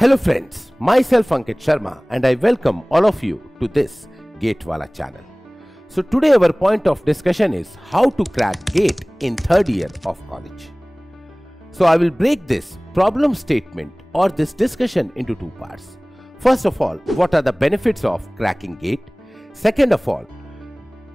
Hello friends, myself Ankit Sharma and I welcome all of you to this GATE Wallah channel. So today our point of discussion is how to crack GATE in third year of college. So I will break this problem statement or this discussion into two parts. First of all, what are the benefits of cracking GATE? Second of all,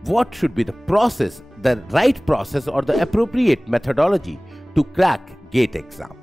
what should be the process, the right process or the appropriate methodology to crack GATE exam?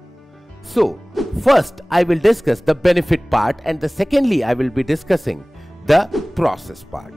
So, first I will discuss the benefit part and the secondly I will be discussing the process part.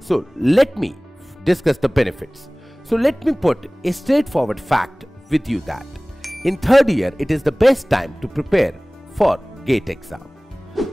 So, let me discuss the benefits. So, let me put a straightforward fact with you that in third year it is the best time to prepare for GATE exam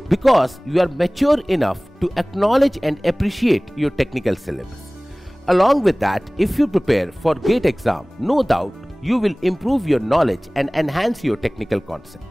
because you are mature enough to acknowledge and appreciate your technical syllabus. Along with that, if you prepare for GATE exam, no doubt you will improve your knowledge and enhance your technical concept.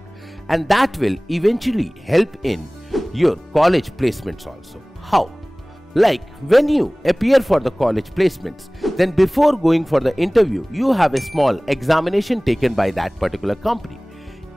And that will eventually help in your college placements also. How? Like when you appear for the college placements, then before going for the interview, you have a small examination taken by that particular company.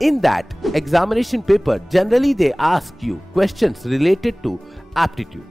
In that examination paper, generally they ask you questions related to aptitude.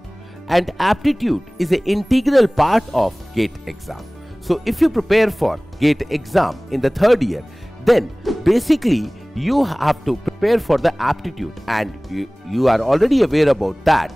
And aptitude is an integral part of GATE exam. So if you prepare for GATE exam in the third year, then basically you have to prepare for the aptitude and you, you are already aware about that.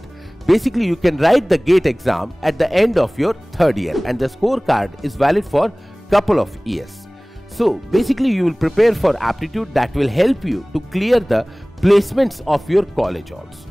Basically you can write the GATE exam at the end of your third year and the scorecard is valid for couple of years. So basically you will prepare for aptitude that will help you to clear the placements of your college also.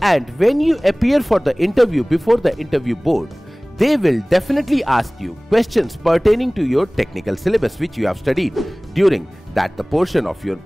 And when you appear for the interview before the interview board, they will definitely ask you questions pertaining to your technical syllabus which you have studied during that the portion of your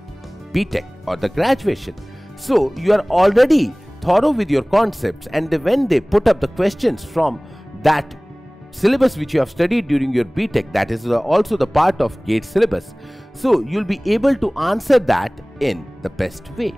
BTech or the graduation. So you are already thorough with your concepts and when they put up the questions from that syllabus which you have studied during your BTech that is uh, also the part of GATE syllabus. So you'll be able to answer that in the best way.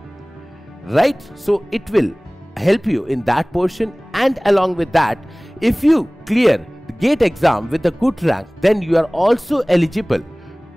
Right? So it will help you in that portion and along with that if you clear the gate exam with a good rank then you are also eligible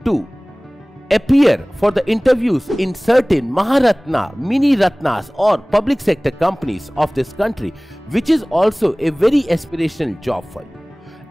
to appear for the interviews in certain Maharatna, mini Ratnas or public sector companies of this country which is also a very aspirational job for you.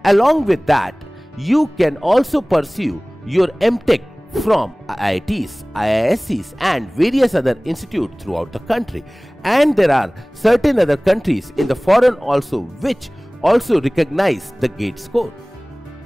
Along with that, you can also pursue your MTech from IITs, IISCs and various other institutes throughout the country. And there are certain other countries in the foreign also which also recognize the GATE score.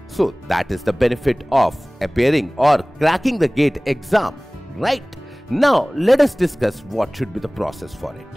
So that is the benefit of appearing or cracking the GATE exam, right? Now let us discuss what should be the process for it.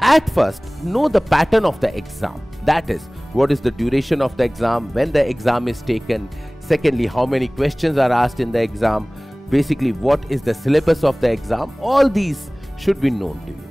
At first, know the pattern of the exam. That is, what is the duration of the exam, when the exam is taken, secondly, how many questions are asked in the exam, basically what is the syllabus of the exam, all these should be known to you.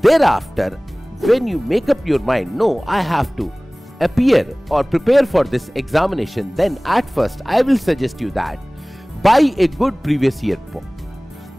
Thereafter, when you make up your mind, no, I have to appear or prepare for this examination, then at first I will suggest you that buy a good previous year book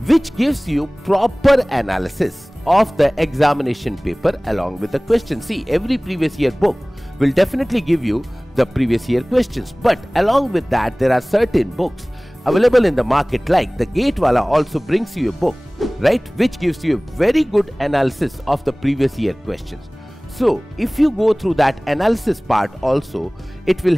which gives you proper analysis of the examination paper along with the question. See, every previous year book will definitely give you the previous year questions, but along with that, there are certain books available in the market like the GATE Wallah also brings you a book, right, which gives you a very good analysis of the previous year questions. So, if you go through that analysis part also, it will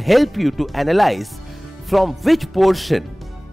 help you to analyze from which portion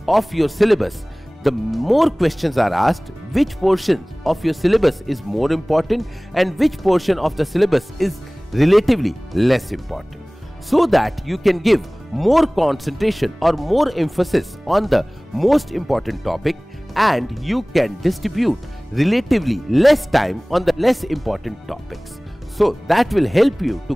of your syllabus the more questions are asked, which portion of your syllabus is more important and which portion of the syllabus is relatively less important. So that you can give more concentration or more emphasis on the most important topic and you can distribute relatively less time on the less important topics. So that will help you to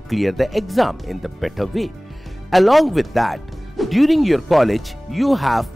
clear the exam in the better way. Along with that, during your college, you have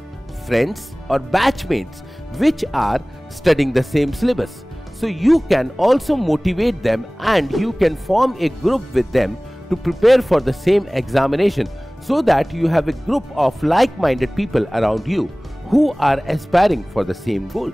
friends or batchmates which are studying the same syllabus. So you can also motivate them and you can form a group with them to prepare for the same examination so that you have a group of like-minded people around you who are aspiring for the same goal.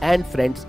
And friends,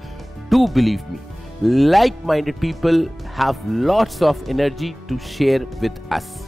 do believe me, like-minded people have lots of energy to share with us.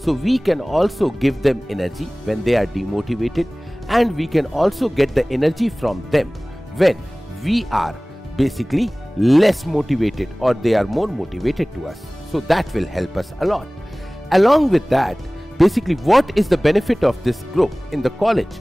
So we can also give them energy when they are demotivated and we can also get the energy from them when we are basically less motivated or they are more motivated to us. So that will help us a lot. Along with that, basically what is the benefit of this group in the college?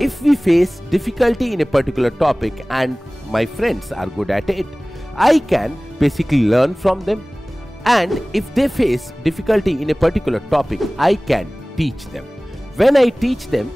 If we face difficulty in a particular topic and my friends are good at it, I can basically learn from them and if they face difficulty in a particular topic, I can teach them. When I teach them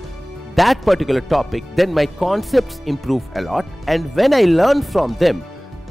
that particular topic, then my concepts improve a lot and when I learn from them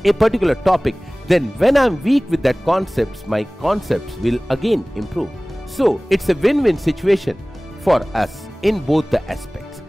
a particular topic, then when I'm weak with that concepts, my concepts will again improve. So it's a win-win situation for us in both the aspects.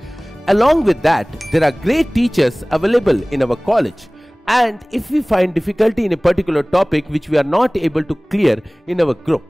Along with that, there are great teachers available in our college and if we find difficulty in a particular topic which we are not able to clear in our group,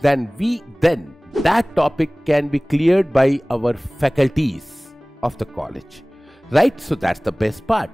then we then that topic can be cleared by our faculties of the college. Right? So that's the best part.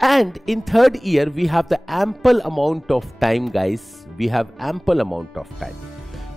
And in third year, we have the ample amount of time, guys. We have ample amount of time.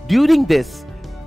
During this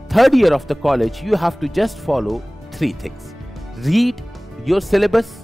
third year of the college, you have to just follow three things. Read your syllabus,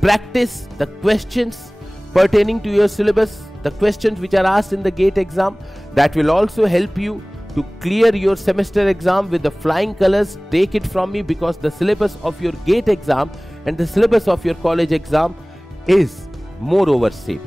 practice the questions pertaining to your syllabus, the questions which are asked in the GATE exam. That will also help you to clear your semester exam with the flying colors. Take it from me because the syllabus of your GATE exam and the syllabus of your college exam is moreover same.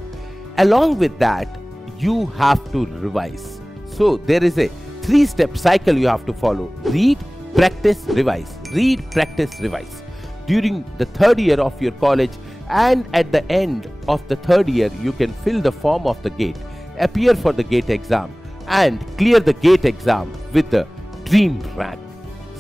Along with that, you have to revise. So there is a three step cycle you have to follow. Read, practice, revise. Read, practice, revise. During the third year of your college and at the end of the third year, you can fill the form of the gate, appear for the gate exam and clear the gate exam with the dream rank.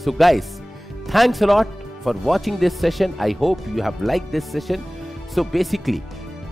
So guys, thanks a lot for watching this session. I hope you have liked this session. So basically,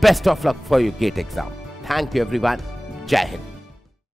best of luck for your gate exam. Thank you everyone. Jai Hind.